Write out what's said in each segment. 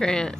Grant.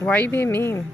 Why are you being mean?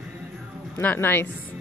Not nice.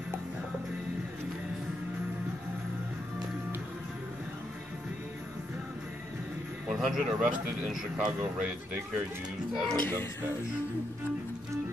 One hundred arrested in Chicago raids daycare used as a gun stash.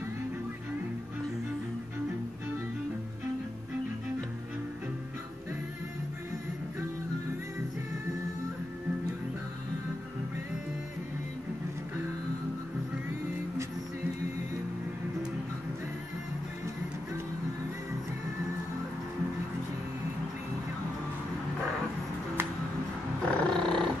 Brrr.